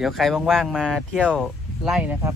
เดี๋ยวใครว่างๆมาเที่ยวไล่นะครับ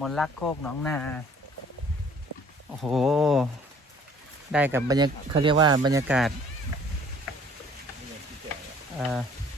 มนต์รักโคกหนองนา โอ้โห ได้กับบรรยากาศเขาเรียกว่าบรรยากาศ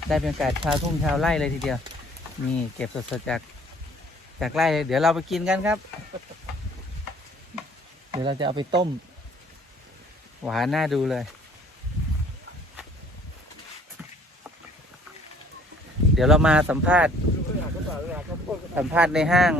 ได้บรรยากาศชาวทุ่งชาวไร่เลยทีเดียว นี่เก็บสดๆจากจากไร่เลยเดี๋ยวเราไปกินกันครับ เดี๋ยวเราจะเอาไปต้ม หวานน่าดูเลย เดี๋ยวเรามาสัมภาษณ์ สัมภาษณ์ในห้าง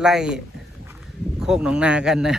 ไล่โคกหนองนากันนะ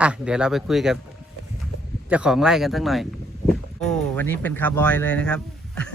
อะ เดี๋ยวเราไปคุยกับเจ้าของไร่กันสักหน่อย โอ้วันนี้เป็นคาร์บอยเลยนะครับ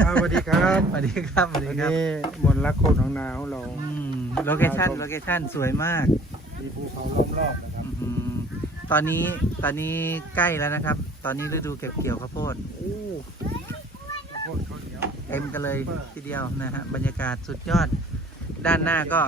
ครับสวัสดีครับสวัสดีครับสวัสดีวันครับนี้มนต์รักโคตรของนาของเราอืมโลเคชั่นโลเคชั่นสวยมาก มีภูเขาล้อมรอบนะครับ อืมตอนนี้ตอนนี้ใกล้แล้วนะครับ ตอนนี้ฤดูเก็บเกี่ยวข้าวโพด โอ้ข้าวโพดข้าว เต็มกันเลยทีเดียวนะฮะบรรยากาศสุดยอดด้านหน้าก็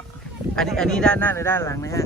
อันนี้อันนี้ด้านหน้าหรือด้านหลังนะฮะ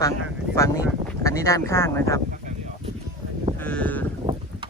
ฝั่งฝั่งนี้อันนี้ด้านข้างนะครับ คือ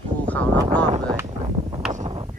ภูเขารอบๆเลย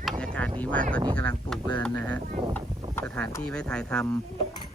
บรรยากาศดีมากตอนนี้กำลังปลูกเรือนนะฮะสถานที่ไว้ถ่ายท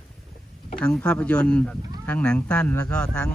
ำทั้งภาพยนตร์ทั้งหนังสั้นแล้วก็ทั้ง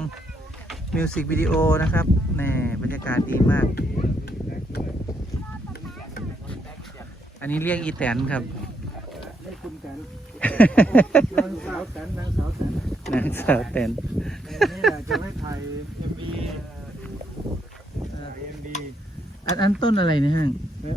มิวสิกวิดีโอนะครับแหม่บรรยากาศดีมาก อันนี้เรียกอีแตนครับไม่คุณแตนนางสาวแตนนางสาวแตนนางสาวแตนนี่แหละจะไม่ถ่ายเอ็มบีเอ็มบีอันอันต้นอะไรเนะฮะ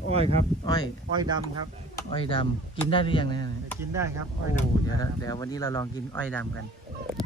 อ้อยครับ อ้อย อ้อยดำครับ อ้อยดำกินได้หรือยังนะฮะกินได้ครับ อ้โอ้อยดำเดี๋ยวเราเดี๋ยววันนี้เราลองกินอ้อยดำกัน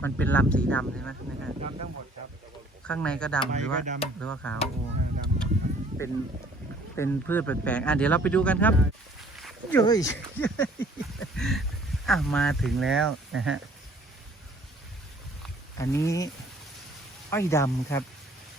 มันเป็นลำสีดำใช่ไหมนะฮะดำทั้งหมดครับ ข้างในก็ดำใบหรือว่าก็ดำหรือว่าขาวโอ้อ่าดำเป็น เป็นพืชแปลกๆอะเดี๋ยวเราไปดูกันครับเย้ยอะมาถึงแล้วนะฮะ อันนี้อ้อยดำครับ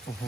โอ้โห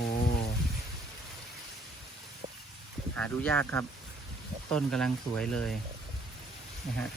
หาดูยากครับ ต้นกำลังสวยเลยนะฮะ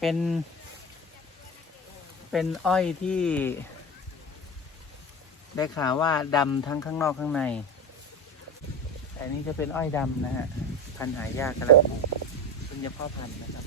เป็น เป็นอ้อยที่ ได้ข่าวว่าดำทั้งข้างนอกข้างในต่อันนี้จะเป็นอ้อยดำนะฮะ พันหายากกำลังปลูกเพิ่งจะพ่อพันนะครับ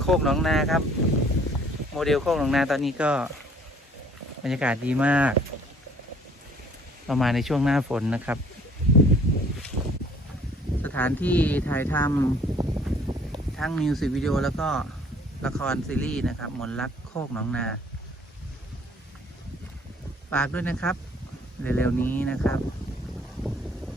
โคกหนองนาครับ โมเดลโคกหนองนาตอนนี้ก็บรรยากาศดีมาก ประมาณในช่วงหน้าฝนนะครับ สถานที่ถ่ายทำทั้งมิวสิกวิดีโอแล้วก็ละครซีรีส์นะครับมนต์รักโคกหนองนา ฝากด้วยนะครับ เร็วๆนี้นะครับ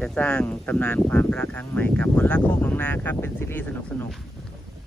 จะสร้างตำนานความรักครั้งใหม่กับมนต์รักโคกหนองนาครับ เป็นซีรีส์สนุก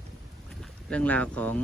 ๆ เรื่องราวของ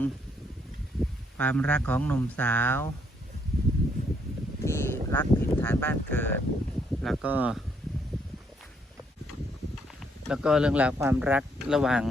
ความรักของหนุ่มสาว ที่รักถิ่นฐานบ้านเกิด แล้วก็ แล้วก็เรื่องราวความรักระหว่าง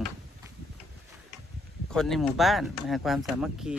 คนในหมู่บ้านนะความสามัคคี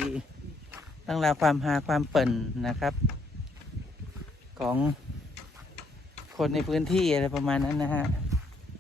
เรื่องราวความฮาความเปิ่นนะครับ ของคนในพื้นที่อะไรประมาณนั้นนะฮะ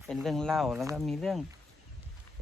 เป็นเรื่องเล่าแล้วก็มีเรื่อง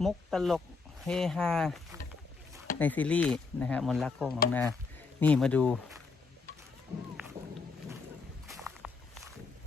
มุกตลกเฮฮาในซีรีส์นะฮะมนต์รักโกหนองนา นี่มาดู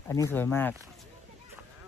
อันนี้สวยมาก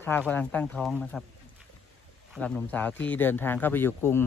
ข้าวกำลังตั้งท้องนะครับสำหรับหนุ่มสาวที่เดินทางเข้าไปอยู่กรุง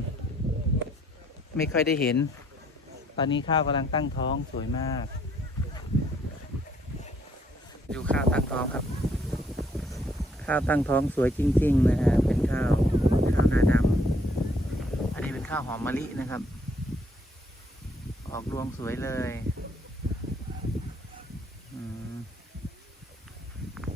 ไม่ค่อยได้เห็น ตอนนี้ข้าวกำลังตั้งท้องสวยมาก ดูข้าวตั้งท้องครับ ข้าวตั้งท้องสวยจริง ๆ นะฮะเป็นข้าวข้าวนาดำอันนี้เป็นข้าวหอมมะลินะครับ ออกรวงสวยเลยอืม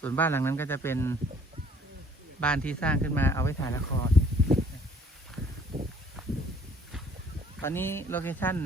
ส่วนบ้านหลังนั้นก็จะเป็นบ้านที่สร้างขึ้นมาเอาไว้ถ่ายละคร ตอนนี้โลเคชั่น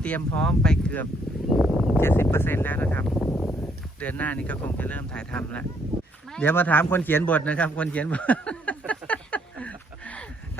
เตรียมพร้อมไปเกือบ 70%แล้วนะครับ เดือนหน้านี้ก็คงจะเริ่มถ่ายทำแล้ว เดี๋ยวมาถามคนเขียนบทนะครับ คนเขียนบท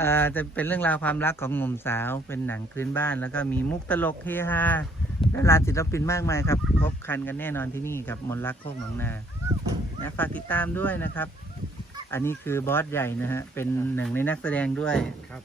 อ่าจะเป็นเรื่องราวความรักของหนุ่มสาว เป็นหนังพื้นบ้าน แล้วก็มีมุกตลกเฮฮาดาราศิลปินมากมายครับครบครันกันแน่นอนที่นี่กับมนต์รักโคกหนองนานะฝากติดตามด้วยนะครับ อันนี้คือบอสใหญ่นะฮะ เป็นหนึ่งในนักแสดงด้วยครับ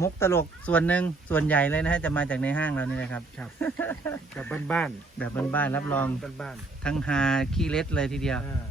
มุกตลกส่วนหนึ่งส่วนใหญ่เลยนะฮะจะมาจากในห้างเรานี่นะครับ ครับ แบบบ้านแบบบ้านๆรับรองๆบ้านทั้งฮาขี้เล็ดเลยทีเดียว ๆอ่า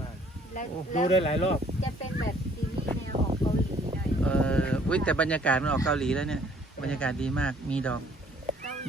บ้านแล้วๆแล้ดูวได้หลายรอบ จะเป็นแบบซีรีส์แนวออกเกาหลีหน่อยเอออุ้ยแต่บรรยากาศมันออกเกาหลีแล้วเนี่ย บรรยากาศดีมากมีดอก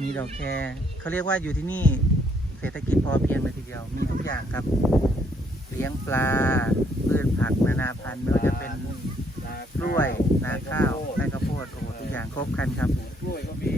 มีดอกแครเขาเรียกว่าอยู่ที่นี่เศรษฐกิจพอเพียงเลยทีเดียว มีทุกอย่างครับ เลี้ยงปลาพืชผักนานาพันธุ์ไม่ว่าจะเป็น กล้วยนาข้าวไร่ข้าวโพดโอ้โหทุกอย่างครบครันครับ กล้วยก็มี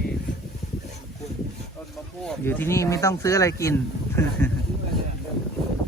ต้นมะม่วงอยู่ที่นี่ไม่ต้องซื้ออะไรกิน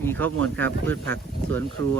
มีครบหมดครับพืชผักสวนครัว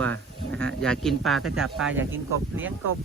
นะฮะอยากกินปลาก็จับปลาอยากกินกบเลี้ยงกบ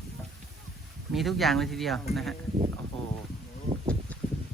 มีทุกอย่างเลยทีเดียวนะฮะโอ้โห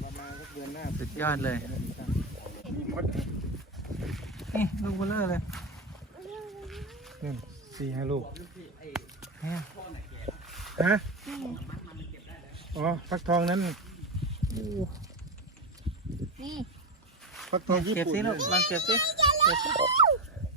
ประมาณสักเดือนหน้าสุดยอดเลยมีมดนี่ลูกเบลเลอร์เลยหนึ่งสี่ห้าลูกเนี่ย ฮะอ๋อฟักทองนั้นนี่ฟักทองญี่เก็บปุ่นสิลูกลองเก็บสิเก็บสิ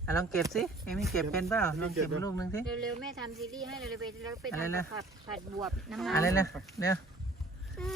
อะลองเก็บสิเอมี่เก็บเป็นเปล่าลองเก็บมาลูกหนึงสิ เร็วๆแม่ทำซีรีส์ให้เร็วๆไปแล้วไปอะไรนะทำผัดผัดบวบน้ำมันอะไรนะเดี๋ยว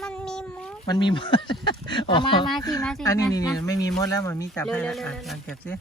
มันมีมดมันมีมดอ๋อเอามามาสิมาสิอันนี้นี่มานี่ไม่มีมดแล้วมันมีจับให้เร็แล้ววๆอะเร็วๆ ลองเก็บสิ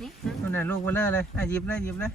นี่นู่นน่ะลูกเบลเลอร์เลยอะหยิบเลยหยิบเลย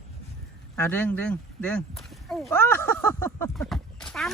เอาดึงดึงดึงโอ้ตาม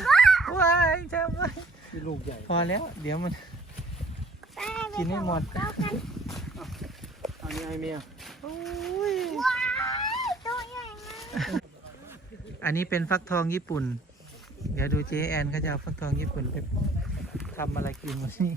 ว้ายจับไว้ที่ลูกใหญ่พอแล้ว เดี๋ยวมัน กินไม่หมดอันนี้ไอเมียอันนี้เป็นฟักทองญี่ปุ่น เดี๋ยวดูเจแอนเขาจะเอาฟักทองญี่ปุ่นไปทำอะไรกินวันนี้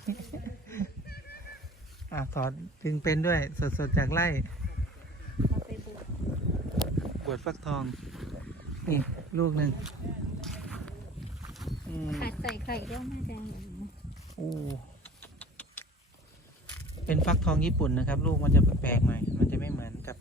อะถอดดึงเป็นด้วยสดๆจากไร่ เอาไปบวบบ วชฟักทอง นี่ ลูกหนึ่งอืมผัดใส่ไข่ก็น่าจะเห็นนะโอ้เป็นฟักทองญี่ปุ่นนะครับ ลูกมันจะแปลกๆหน่อยมันจะไม่เหมือนกับ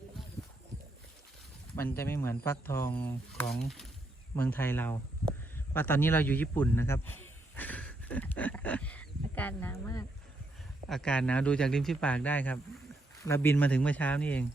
มันจะไม่เหมือนฟักทองของเมืองไทยเรา ว่าตอนนี้เราอยู่ญี่ปุ่นนะครับ อากาศหนาวมาก อากาศหนาวดูจากริมฝีปากได้ครับ เราบินมาถึงเมื่อเช้านี่เอง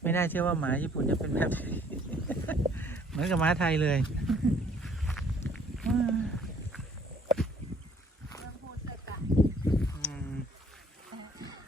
ไม่น่าเชื่อว่าหมาญี่ปุ่นจะเป็นแบบนี้เหมือนกับหมาไทยเลย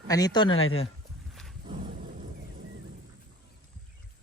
อันนี้ต้นอะไรเธอ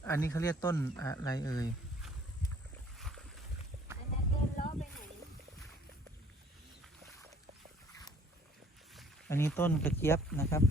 อันนี้เขาเรียกต้นอะไรเอ่ยอันนั้นเดินล้อไปไหนอันนี้ต้นกระเจี๊ยบนะครับ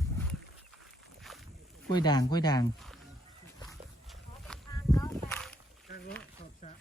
กล้วยด่างกล้วยด่าง ข้างรถขอบสระ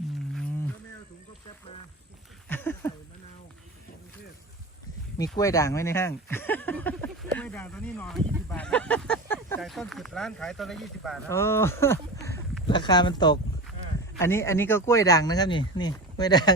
อืมแล้วไม่เอาถุงก็แป๊บมาใส่มะนาวกรุงเทพมีกล้วยด่างไว้ในห้าง ไม่ด่างตัวนี้หน่อยี่สิบบาทนะจ่ายต้นสิบล้านขายต้นละยี่สิบบาทนะโอ้ ราคามันตก อ่าอันนี้อันนี้ก็กล้วยด่างนะครับนี่นี่กล้วยด่าง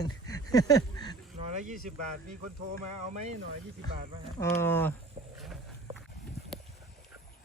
หน่อละยี่สิบบาท มีคนโทรมาเอาไหมหน่อยี่สิบบาทมาครับโอ้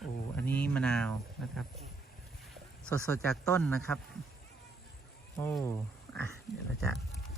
โอ้ อันนี้มะนาวนะครับ สดๆจากต้นนะครับ โอ้อะเดี๋ยวเราจะ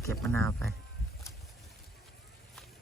เก็บมะนาวไป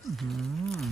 อื้อหือ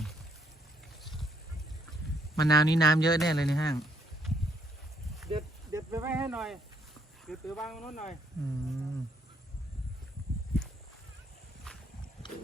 มะนาวนี้น้ำเยอะแน่เลยในห้าง เด็ดเด็ดไปไว้ให้หน่อย เด็ดไปวางไว้โน้นหน่อยอืม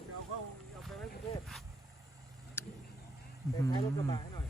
เอาเข้าเอาไปไว้กรุงเทพอื้อแต่หืท้ายรถกระอบะให้หน่อย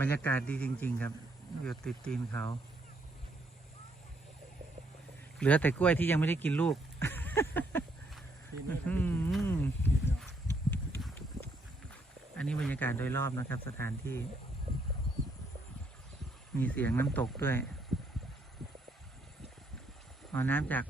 บรรยากาศดีจริง ๆ ครับ อยู่ติดตีนเขา เหลือแต่กล้วยที่ยังไม่ได้กินลูกทีนี้อืมอันนี้บรรยากาศโดยรอบนะครับ สถานที่ มีเสียงน้ำตกด้วยเอาน้ำจาก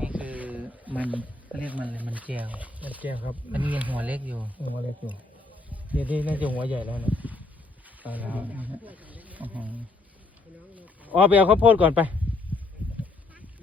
นี่คือมันเขาเรียกมันอะไรมันแจวมันแก้วครับอันนี้ยังหัวเล็กอยู่ หัวเล็กอยู่เดี๋ยวนี้น่าจะหัวใหญ่แล้วนะตายแล้วโอ้โหอ๋อไปเอาข้าวโพดก่อนไป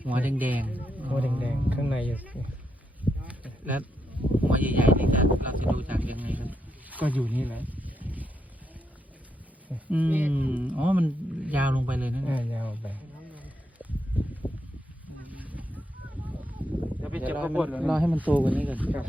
หัวแดงๆหัวแดงๆข้างในอยู่แล้วหัวใหญ่ๆนี่จะเราจะดูจากยังไงครับ ก็อยู่นี่แหละอืมอ๋อมันยาวลงไปเลยนั่นอ่ายาวไปเดี๋ยวไปเก็บข้าวโพดก่อนรอให้มันโตกว่านี้ก่อนครับ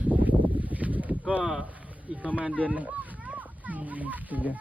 ก็อีกประมาณเดือนหนึงอืมอีกเดือน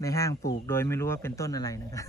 ในห้างปลูกโดยไม่รู้ว่าเป็นต้นอะไรนะครับ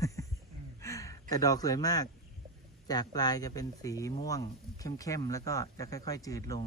แต่ดอกสวยมาก จากปลายจะเป็นสีม่วงเข้มๆแล้วก็จะค่อย ๆ จืดลง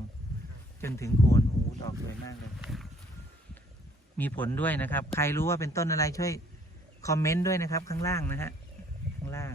จนถึงโคนโอ้โหดอกสวยมากเลย มีผลด้วยนะครับ ใครรู้ว่าเป็นต้นอะไรช่วยคอมเมนต์ด้วยนะครับข้างล่างนะฮะข้างล่าง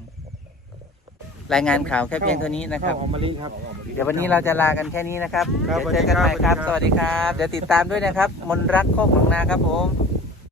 รายงานข่าวแค่เพียงเท่านี้นะครับ ข้าวหอมมะลิครับ เดี๋ยววันนี้เราจะลากันแค่นี้นะครับครับเดี๋ยวเจอกันใหม่ครับ สสวัวัสสดีดีคครับรับเดี๋ยวติดตามด้วยนะครับ มนรักโคกหนองนาครับผม